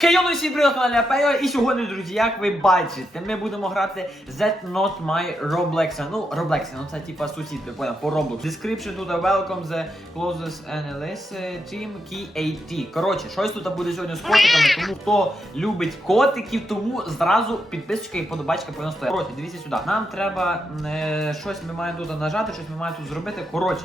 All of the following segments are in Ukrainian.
Хейону всім привіт, каналі Апео, і сьогодні, друзі, як ви бачите, ми будемо грати That Not My Roblox. Ну, Roblox, ну це типа сусід, ви понял, по Roblox. Description тут welcome the closest analyst team key 80. Коротше, щось тут буде сьогодні з котиками, тому хто любить котиків, тому зразу підписочка і подобачка повинна стояти. Коротше, дивіться сюди. Нам треба е, щось ми маємо тут нажати, щось ми маємо тут зробити. Коротше,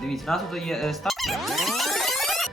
дивіться, нас тут є е, ста-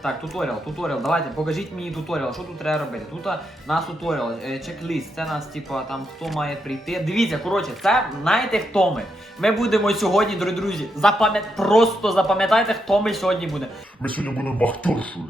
так, туторіал, туторіал. Давайте, покажіть мені туторіал. Що тут треба робити? Тут нас туторіал, е, чек-ліст. Це нас, типа, там хто має прийти. Дивіться, коротше, це знаєте хто ми. Ми будемо сьогодні, дорогі друзі. Запам'ят... Просто запам'ятайте, хто ми сьогодні будемо. Ми сьогодні будемо вахторшою.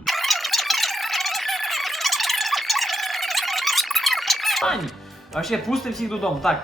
Ані. Вообще, пустимо всіх додому. Так.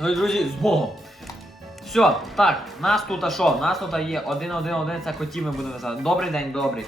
Ну, друзі, з Богом. Все, так, нас тут а що? Нас тут є один, один, один, це котів ми будемо вязати. Добрий день, добрий.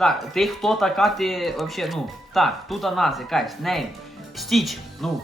Так, ти хто така, ти вообще, ну, так, тут а нас якась, нейм. Стіч, ну.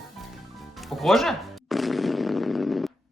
Похоже?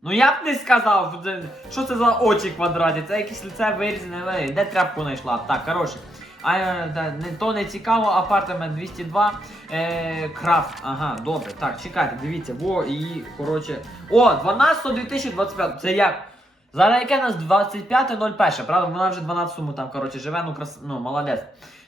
Ну я б не сказав, що це, за очі квадраті, це якесь лице вирізане, де тряпку знайшла? Так, коротше. А, е, то не цікаво, апартамент 202, е, крафт, ага, добре, так, чекайте, дивіться, во, і, коротше, о, 12 2025, це як? Зараз яке у нас 25.01, правда, вона вже 12-му там, коротше, живе, ну, крас... ну, молодець.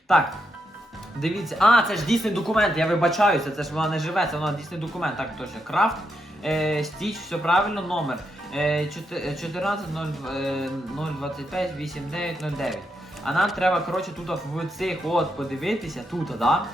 Так, дивіться, а, це ж дійсний документ, я вибачаюся, це ж вона не живе, це вона дійсний документ, так, точно, крафт, е, стіч, все правильно, номер, е, 14 025 8909. А нам треба, коротше, тут в цих от подивитися, тут, да?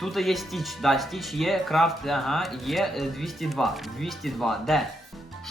Тут є стіч, да, стіч є, крафт, ага, є е, 202. 202, де?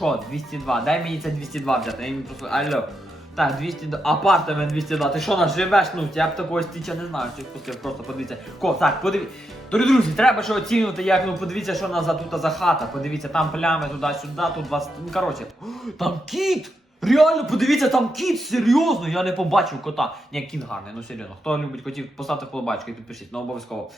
Що, 202? Дай мені це 202 взяти, я мені просто, алло. Так, 202, апартамент 202, ти що нас живеш? Ну, я б такого стіча не знаю, що пустив, просто подивіться. Ко, так, подивіться. Дорогі друзі, треба ще оцінювати, як, ну, подивіться, що у нас за тут за хата, подивіться, там плями туди-сюди, тут вас, ну, коротше, там кіт! Реально, подивіться, там кіт, серйозно, я не побачив кота. Ні, кіт гарний, ну серйозно. Хто любить котів, поставте вподобайку і підпишіть, ну обов'язково.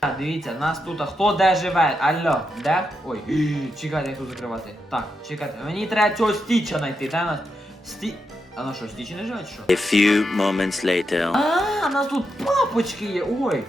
Так, дивіться, нас тут, а хто де живе? Алло, де? Ой, чекайте, як тут закривати. Так, чекайте, мені треба цього стіча знайти, де нас? Сті... А на що, стічі не живе чи що? A few moments later. А, у нас тут папочки є, ой.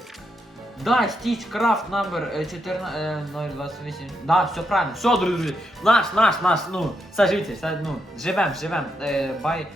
Да, Стіч, крафт, номер е, 14, е, 028. Да, все правильно. Все, друзі. Наш, наш, наш, ну, сажите, са- ну, живем, живем. Е, бай,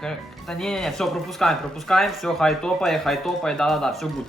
к- та ні, ні, ні, все, пропускаємо, пропускаємо, все, хай топає, хай топає, да-да-да, все буде.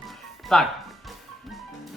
Так.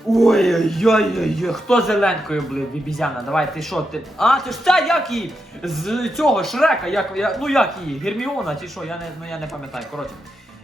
Ой-ой-ой-ой, хто зеленкою блин, бібізяна? Давай, ти що, ти. А, ти ж ця як її? З цього Шрека, як, я, ну як її? Герміона чи що, я не, ну, я не пам'ятаю, коротше.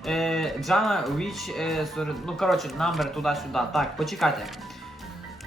Е, Джана, Віч, е, ну коротше, номер туди-сюди. Так, почекайте.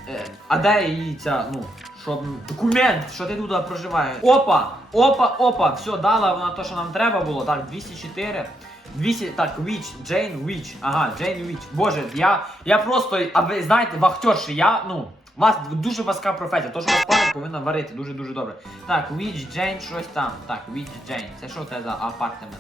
Е, а де її ця, ну, що, документ, що ти тут проживаєш? Опа! Опа, опа! Все, дала вона те, що нам треба було. Так, 204. 200, так, Віч, Джейн Віч. Ага, Джейн Віч. Боже, я, я просто, а ви знаєте, вахтерші, я, ну, у вас дуже важка професія, то, що вас пам'ять повинна варити дуже-дуже добре. Так, Віч, Джейн, щось там. Так, Віч, Джейн. Це що це за апартамент?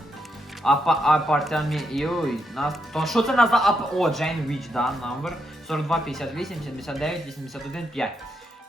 Апа апартамент. Нас. То що це на за ап... О, Джейн Віч, да, номер 42 58 79 81 5.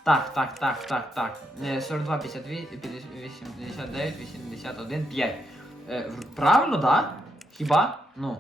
Так, так, так, так, так. Е, 42 58 89 81 5. Е, Правильно, да? Хіба? Ну.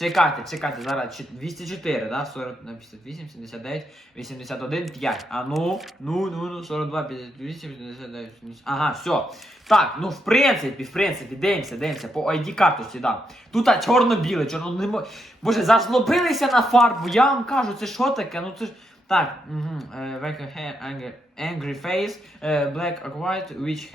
Чекайте, чекайте, зараз 204, да? 40, на 58, 79, 81, 5. А ну, ну, ну, ну, 42, 58, 79, 80. Ага, все. Так, ну в принципі, в принципі, дивимося, дивимося, по ID карточці, да. Тут а, чорно-біле, чорно не мо- Боже, зажлобилися на фарбу, я вам кажу, це що таке? Ну це ж. Так, угу. Angry, angry face, uh, black or white, which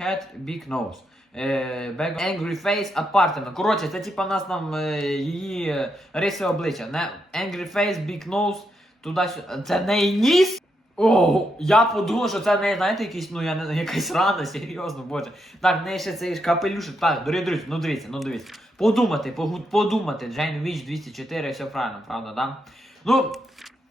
hat, big nose. Е, back angry face apartment. Коротше, це типа нас там е, її е, риси обличчя. Не angry face, big nose, туди сюди. Це неї ніс? О, я подумав, що це не, знаєте, якийсь, ну я не якась рана, серйозно, боже. Так, в неї ще цей капелюшок. Так, дорогі друзі, ну дивіться, ну дивіться. Подумати, подумати. Джейн Віч 204, все правильно, правда, да? Ну,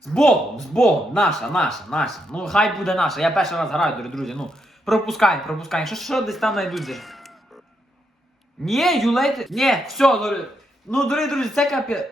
з Богом, з Богом, наша, наша, наша. Ну, хай буде наша. Я перший раз граю, дорогі друзі. Ну, пропускаємо, пропускаємо. Що, що десь там знайдуть? же? Ні, юлейте. Ні, все, дорогі. Ну, дорогі друзі, це капі.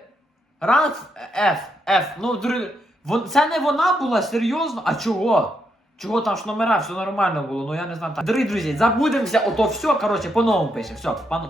Ранг F, F. Ну, дорогі. Вон, це не вона була, серйозно? А чого? Чого там ж номера, все нормально було, ну я не знаю. Так. Дорогі друзі, забудемося, ото все, коротше, по-новому пише. Все, пану.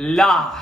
Ля.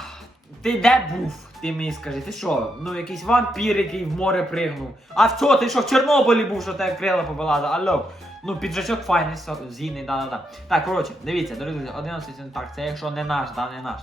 Ти де був? Ти мені скажи, ти що? Ну якийсь вампір, який в море пригнув. А в що, ти що в Чорнобилі був, що тебе крила повилазили? Алло. Ну, піджачок файний, згідний, да-да-да. Так, коротше, дивіться, дорогі друзі, 11 так, це якщо не наш, да, не наш.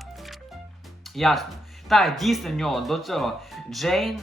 Ясно. Так, дійсно в нього до цього Джейн.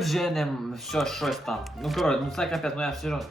Дженем, все, щось там. Ну, коротше, ну це капець, ну я все коротше,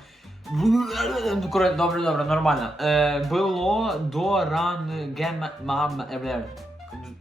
добре, добре, нормально. Е, було до ран гем мам е,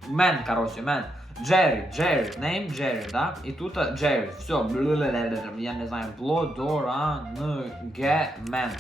мен, коротше, мен. Джеррі, Джеррі, name Джеррі, да? І тут а, Джеррі, все, я не знаю, Блодоранген.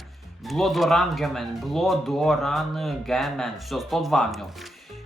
Блодорангемен, Блодоранген, все, 102 в нього.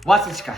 Васечка,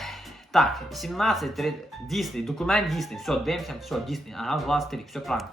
так, 17, 3, дійсний, документ дійсний, все, дивимося, все, дійсний, ага, 20 рік, все правильно.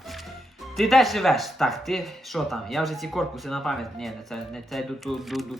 Ти де живеш? Так, ти що там? Я вже ці корпуси на пам'ять. Ні, не це не це ду, ду, ду, ду.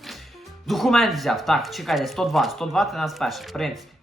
документ взяв. Так, чекайте, 102. 102 це нас перший, в принципі.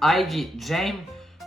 ID Джейм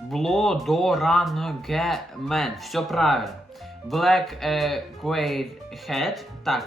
Блодоранgeмен. Все правильно. Black е, Quaid Head. Так.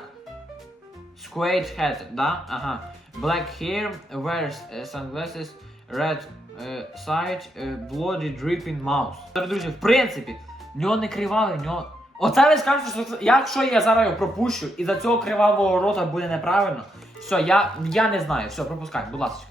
Squared Head, да? Ага. Black hair, wears е, sunglasses, red е, side, е, bloody dripping mouth. Друзі, в принципі, в нього не кривавий, в нього. Оце ви скажете, що якщо я зараз його пропущу і за цього кривавого рота буде неправильно, все, я, я не знаю, все, пропускай, будь ласка.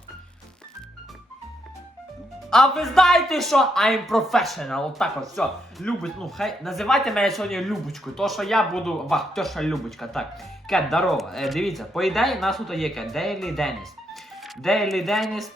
А ви знаєте, що I'm professional, отак от, все, любить, ну, хай, називайте мене сьогодні Любочкою, то що я буду, ва, тьоша Любочка, так. Кет, здорово, е, дивіться, по ідеї, нас тут є кет, Daily Dentist. Daily Dentist,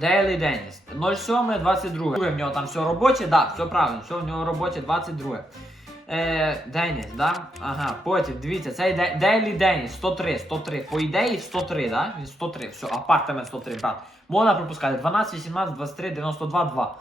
Daily Dentist, 07, 22. В нього там все робоче, да, все правильно, все в нього робоче, 22. Е, Деніс, да? Ага, потім, дивіться, цей Де- Daily Деніс, 103, 103. По ідеї 103, да? Він 103, все, апартамент 103, брат. Можна пропускати 12, 18, 23, 92, 2.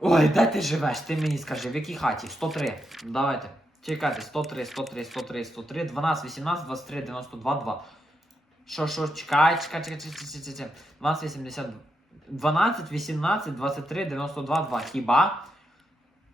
Ой, де ти живеш? Ти мені скажи, в якій хаті? 103. Давайте. Чекайте, 103, 103, 103, 103, 12, 18, 23, 92, 2. Що, що, чекай, чекай, чекай, чекай, чекай, чекай, чекай. 12, 80, 12, 18, 23, 92, 2. Хіба?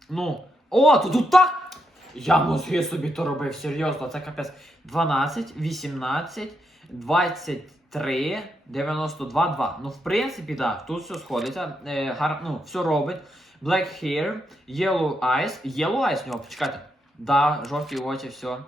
Ну. О, то тут так! Я мозги собі то робив, серйозно, це капець. 12, 18, 23, 92, 2. Ну, в принципі, так, тут все сходиться. Е, гар, ну, все робить. Black hair, yellow eyes. Yellow eyes в нього, почекайте. Да, жовті очі, все.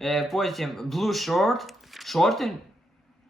Е, потім blue short. Шорти.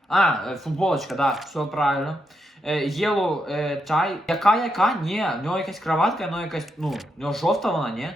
А, е, футболочка, да, все правильно. Е, Yellow е, tie. Яка яка? Ні, в нього якась кроватка, в якась, ну, в нього жовта вона, ні?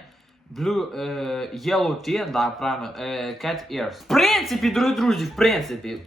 Blue, е, yellow tee, да, правильно. Е, cat ears. В принципі, дорогі друзі, в принципі.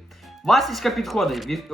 Васічка підходить. Від,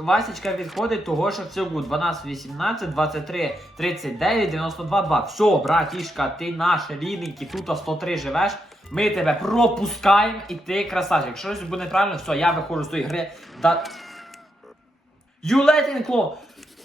підходить того, що буде 12, 18, 23, 39, 92, 2. Все, братішка, ти наш рідненький, тут 103 живеш. Ми тебе пропускаємо і ти красавчик. Якщо щось буде неправильно, все, я виходжу з тої гри. Да... You letting Claw.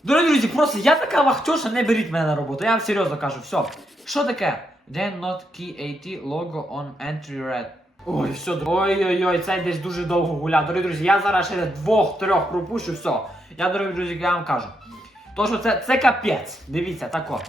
Дорогі друзі, просто я така вахтюша, не беріть мене на роботу. Я вам серйозно кажу, все. Що таке? Then not key AT logo on entry red. Ой, все, ой-ой-ой, це десь дуже довго гуляв. Дорогі друзі, я зараз ще двох-трьох пропущу, все. Я, дорогі друзі, я вам кажу. То, що це, це капець. Дивіться, тако.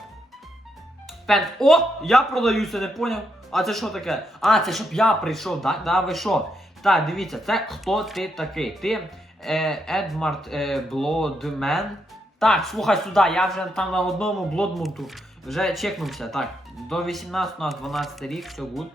Пен. О! Я продаюся, не поняв. А це що таке? А, це щоб я прийшов, да? Да, ви що? Так, дивіться, це хто ти такий? Ти е, Едмард е, Блодмен. Так, слухай сюди, я вже там на одному Блодмунту вже чекнувся. Так, до 18 у нас 12 рік, все гуд.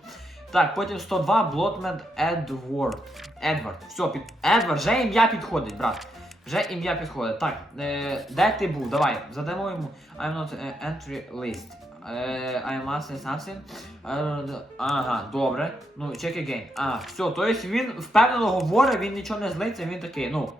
Так, потім 102 Блодмен Едвард. Едвард. Все, під... Едвард, вже ім'я підходить, брат. Вже ім'я підходить. Так, е, де ти був? Давай, задамо йому I'm not entry list. Е, I must say something. Е, ага, добре. Ну, check again. А, все, то есть він впевнено говорить, він нічого не злиться, він такий, ну,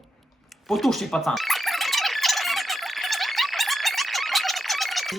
потужний пацан.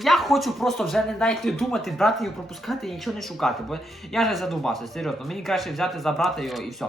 Я хочу просто вже не дайте думати, брати його, пропускати і нічого не шукати, бо я вже задумався, серйозно. Мені краще взяти, забрати його і все.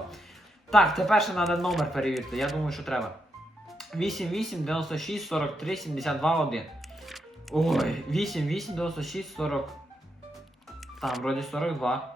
Так, тепер ще треба номер перевірити, я думаю, що треба. 88 96 43 72 1. Ой, 8 8 96 40. Там, вроді 42.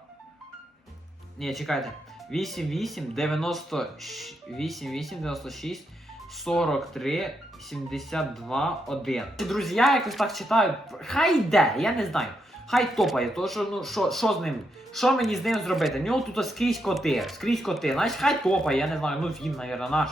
Ні, чекайте. 8 8 98 8 96 43 72 1. Друзі, я якось так читаю. Хай йде, я не знаю. Хай топає, то що, ну, що, що з ним? Що мені з ним зробити? В нього тут скрізь коти, скрізь коти. Значить, хай топає, я не знаю, ну він, мабуть, наш.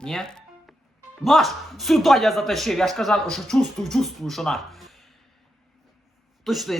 Ні? Наш! Сюди я затащив! Я ж казав, що чувствую, чувствую, що наш. Точно,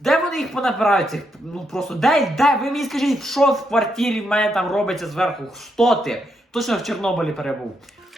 де вони їх понабирають? Ну просто де, де? Ви мені скажіть, що в квартирі в мене там робиться зверху? Хто ти? Точно в Чорнобилі перебув.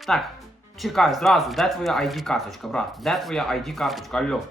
Так, чекай, зразу, де твоя ID-карточка, брат? Де твоя ID-карточка? Алло.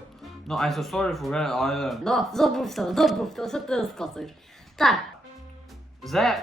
Ну, I'm so sorry for... Uh, Ну, забув все, забув, то що ти розказуєш. Так, the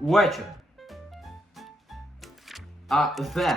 вечір. А the.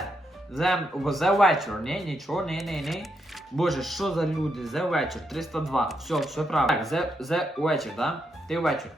The, the вечір. Ні, нічого, ні, ні, ні. Боже, що за люди? The вечір, 302. Все, все правильно. Так, the, the вечір, да? Ти вечір.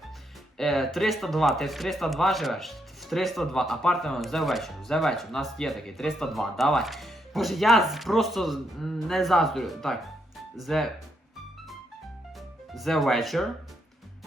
Е, 302, ти в 302 живеш? В 302, апартамент за вечір, за вечір. У нас є такий 302, давай. Боже, я просто не заздрю. Так. The, the вечір.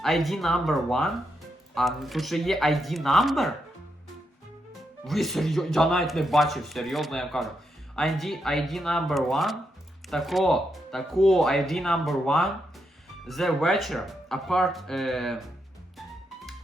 ID number one. А тут ще є ID number? Ви серйозно? Я навіть не бачив, серйозно я кажу. ID, ID number one. Тако, тако, ID number one. The вечір. Apart. Е,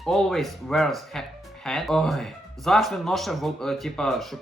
always wears ha- hat. Ой. Завжди вол- е, типа, щоб.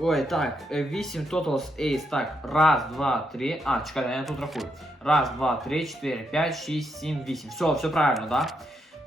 Ой, так, 8 totals ace. Так, раз, два, три. А, чекай, я тут рахую. Раз, два, три, чотири, п'ять, шість, сім, вісім. Все, все правильно, да?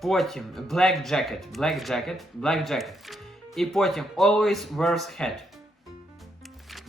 Потім black jacket, black jacket, black jacket. І потім always wears hat.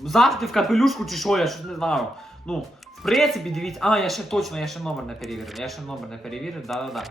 Завжди в капелюшку чи що, я щось не знаю. Ну, в принципі, дивіться. А, я ще точно, я ще номер не перевірив. Я ще номер не перевірив, да-да-да.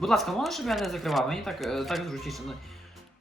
Будь ласка, можна, щоб я не закривав? Мені так, е, так зручніше. Ну,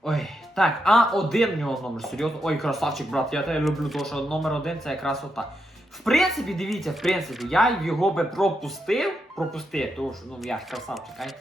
Ой, так, а один в нього номер, серйозно. Ой, красавчик, брат, я тебе люблю, тому що номер один це якраз отак. В принципі, дивіться, в принципі, я його би пропустив, пропустив, тому що ну я красавчик, ай.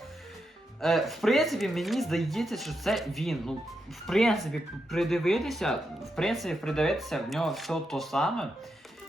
Е, в принципі, мені здається, що це він. Ну, в принципі, придивитися, в принципі, придивитися в нього все то саме.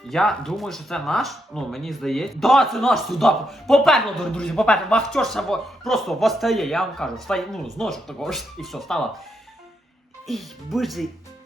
Я думаю, що це наш, ну мені здається. Да, це наш сюди. Поперло, дорогі друзі, поперло. Вахтерша во- просто восстає, я вам кажу, встає, ну, з ножок такого ж, і все, стало. Ій, боже,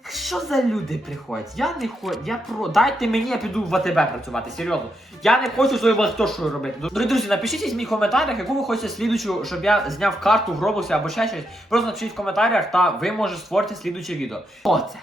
що за люди приходять? Я не хочу, я про. Дайте мені, я піду в АТБ працювати, серйозно. Я не хочу свою вахтершою робити. Дорогі друзі, напишіть в мій коментарях, яку ви хочете слідучу, щоб я зняв карту в Роблоксі або ще щось. Просто напишіть в коментарях, та ви можете створити слідуче відео. Оце.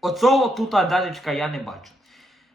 Оцього тут даточка я не бачу.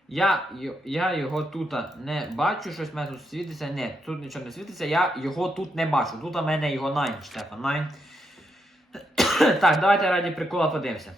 Я, я його тут не бачу, щось в мене тут світиться. Ні, тут нічого не світиться, я його тут не бачу. Тут у мене його 9, Штефан, 9. так, давайте раді прикола подивимося.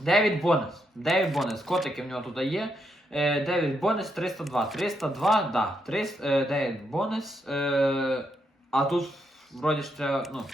Девід Бонус. Девід Бонус. Котики в нього тут є. Девід Бонус 302. 302, да. 300, е, Девід Бонус. Е, а тут вроді це, ну,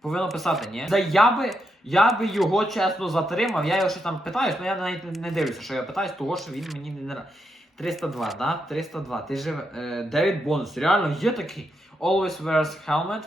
повинно писати, ні? Да я би, я би його чесно затримав, я його ще там питаюсь, але я навіть не, дивлюся, що я питаюсь, того що він мені не нравиться. 302, да? 302. Ти живе. Е, Девід Бонус. Реально є такий. Always wears helmet.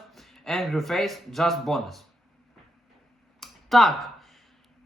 Angry face, just bonus. Так.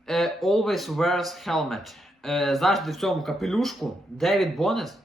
Е, always wears helmet. Е, завжди в цьому капелюшку. Девід Бонус.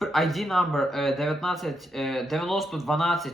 ID number е, 19 е, 9012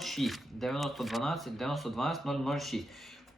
006. 9012 9012 006.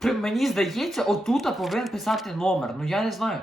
Мені здається, отута повинен писати номер. Ну я не знаю.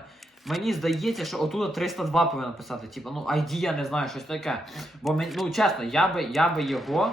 Мені здається, що отут 302 повинен писати. Типу, ну ID я не знаю, щось таке. Бо мені, ну чесно, я би, я би його.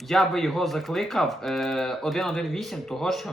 Я би його закликав е, 118, того що.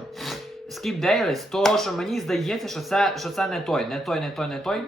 Skip Dailies, того що мені здається, що це, що це не той, не той, не той, не той.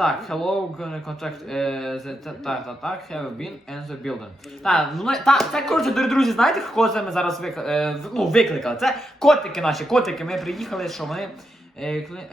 Так, hello, contact, е, the- та- так, так, так, have been and the building. Так, ну, та, це, коротше, дорогі друзі, знаєте, кого це ми зараз вик, е, в- ну, викликали? Це котики наші, котики, ми приїхали, що вони е,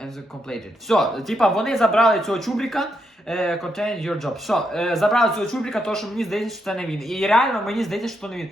and the completed. Все, типа, вони забрали цього чубрика, е, contain your job. Все, е, забрали цього чубрика, тому що мені здається, що це не він. І реально мені здається, що це не він.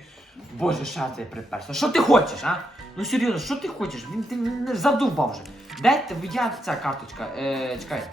Боже, ша цей приперся. Що ти хочеш, а? Ну серйозно, що ти хочеш? Він ти мене задовбав вже. Дайте, я ця карточка. Е, чекай.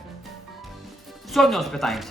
Все в нього спитаємося.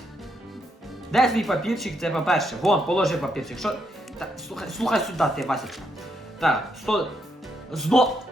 Де твій папірчик? Це по-перше. Вон, положи папірчик. Що. Так, слухай, слухай сюди, ти Васечка. Так, сто. Зно.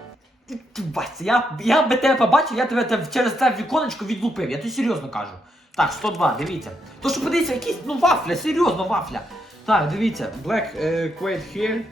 Ти, Вася, я, я би тебе побачив, я тебе, те- через це віконечко відлупив. Я тобі серйозно кажу. Так, 102, дивіться. То що подивіться, якісь, ну вафля, серйозно вафля. Так, дивіться, black uh, quaid hair,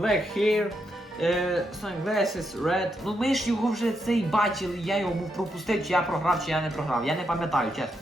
black hair, uh, sunglasses, red. Ну ми ж його вже цей бачили, я його був пропустив, чи я програв, чи я не програв. Я не пам'ятаю, чесно.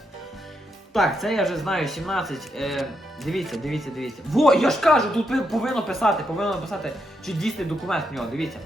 Так, це я вже знаю, 17. Е, дивіться, дивіться, дивіться. Во, я ж кажу, тут повинно писати, повинно писати, чи дійсний документ в нього, дивіться.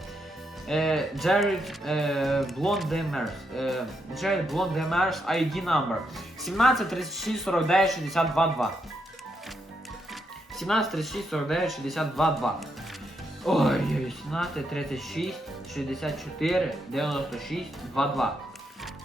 Е, Джеред е, Блондемерс. Е, ID number 17 36 49 62 2. 17 36 49 62 2. Ой, 18 36 64 96 22.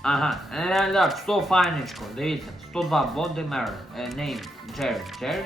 Ага, е, так, 100 файничко, дивіться, 102 Блондемер, е, name, Джеред, Джеред,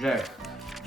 Джеред.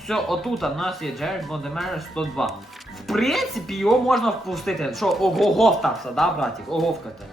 Все, отут у нас є Джеред Блондемер 102. В принципі, його можна впустити. Що, оговтався, да, братик? Оговкати.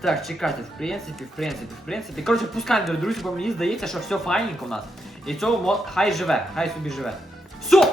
Так, чекайте, в принципі, в принципі, в принципі. Коротше, пускай, друзі, бо мені здається, що все файненько в нас. І цього мо... хай живе, хай собі живе. Все!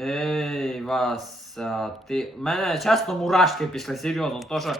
Ей, Вася, ти. У мене чесно мурашки пішли, серйозно, то що.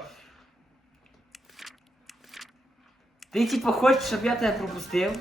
Ти типу хочеш, щоб я тебе пропустив?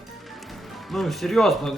Ну, серйозно,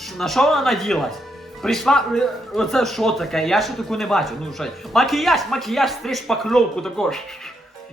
ш- на що вона наділась? Прийшла, е, оце що таке? Я ще таку не бачу. Ну що, макіяж, макіяж, стриж покльовку також.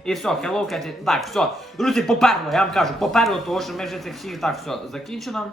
І все, Hello Kitty. Так, все. Друзі, поперло, я вам кажу, поперло, тому що ми вже цих всіх так, все, закінчено.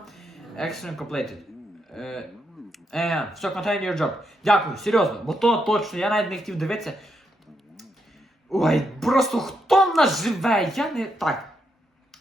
Action completed. Е, е, все, continue your job. Дякую, серйозно, бо то точно, я навіть не хотів дивитися. Ой, просто хто в нас живе? Я не. Так.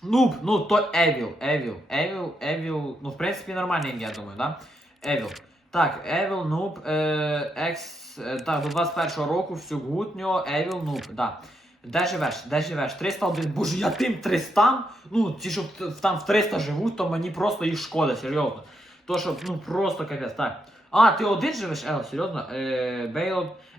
Нуб, ну то Evil, Evil, Evil, Evil, ну в принципі нормальне я думаю, да? Evil. Так, Evil, Noob, е, е, так, до 21 року, всю гутньо, Evil, Noob, да. Де живеш? Де живеш? 301. Боже, я тим 300? Ну, ті, що там в 300 живуть, то мені просто їх шкода, серйозно. То, що, ну просто капець, так. А, ти один живеш, Ел, серйозно? Е,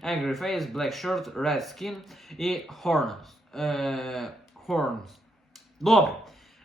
Angry Face, Black Shirt, Red Skin і Horns. Е, Horns. Добре.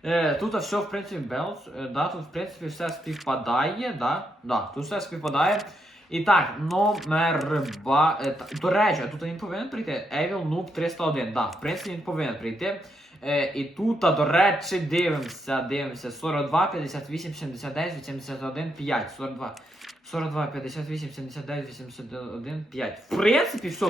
Е, тут все, в принципі, Белс. Да, тут, в принципі, все співпадає, да? Да, тут все співпадає. І так, номер ба. Е, до речі, тут він повинен прийти. Evil Noob 301. Да, в принципі, він повинен прийти. Е, і тут, до речі, дивимося, дивимося. 42, 58, 79, 81, 5. 42. 42, 58, 79, 81, 5. В принципі, все,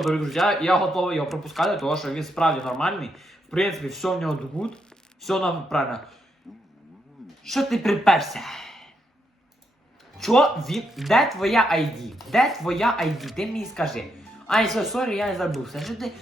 дорогі друзі, я готовий його пропускати, тому що він справді нормальний. В принципі, все в нього good. Все нам правильно. Що ти приперся? Що він. Де твоя ID? Де твоя ID? Ти мені скажи. Ай, сорі, я забувся. Що ти.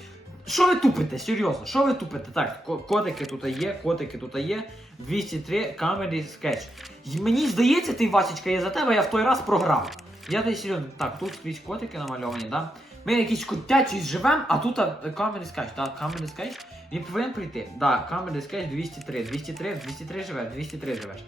Що ви тупите? Серйозно, що ви тупите? Так, котики тут є, котики тут є. 203 Comedy Sketch. І Мені здається, ти, Васечка, я за тебе, я в той раз програв. Я десь серйозно. Так, тут скрізь котики намальовані, да? Ми якісь котячі живемо, а тут Comedy Sketch, так, Comedy Sketch. Він повинен прийти. Да, Comedy Sketch 203. 203, 203 живе, 203 живеш.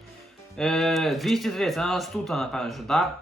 Е, 203, це у нас тут, напевно, що, да?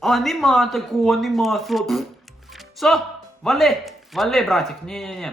А нема такого, нема. Фу, пф. Все, вали, вали, братик, ні-ні-ні.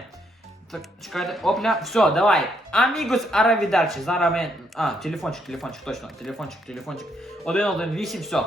Так, чекайте, опля, все, давай. Амігос аравідерчі, зараз ми... А, телефончик, телефончик, точно, телефончик, телефончик. 118, все.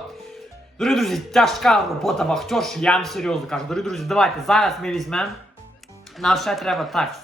Дорогі друзі, тяжка робота вахтерш, я вам серйозно кажу. Дорогі друзі, давайте, зараз ми візьмемо. Нам ще треба так.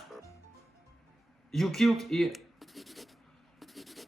You killed і...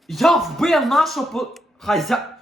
Я вбив нашого хазя...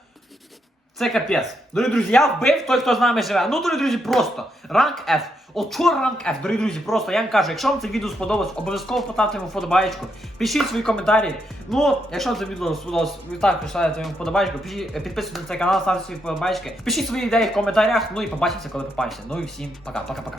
Це капець. Дорогі друзі, я вбив той, хто з нами живе. Ну, дорогі друзі, просто. Ранг F. Чого F, дорогі друзі, просто я вам кажу, якщо вам це відео сподобалось, обов'язково поставте йому вподобаєчку. Пишіть свої коментарі. Ну, якщо вам це відео сподобалось, ви також ставите йому вподобаєчку, е, підписуйтесь на цей канал, ставте свої вподобаєчки. Пишіть свої ідеї в коментарях, ну і побачимося, коли побачите. Ну і всім пока, пока-пока.